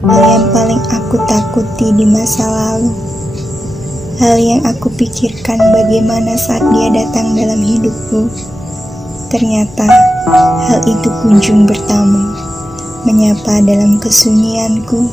Hal yang paling aku takuti di masa lalu. Hal yang aku pikirkan bagaimana saat dia datang dalam hidupku. Ternyata hal itu kunjung bertamu, menyapa dalam kesunyianku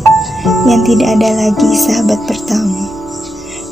yang tidak ada lagi sahabat pertama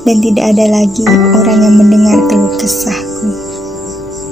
dan tidak ada lagi orang yang mendengar keluh kesahku.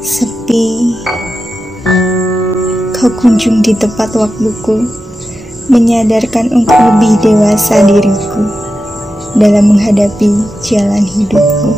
Sepi, kau kunjung di tepat waktuku, menyadarkan untuk lebih dewasa diriku dalam menghadapi jalan hidupku.